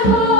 Oh